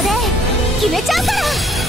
こで決めちゃうから。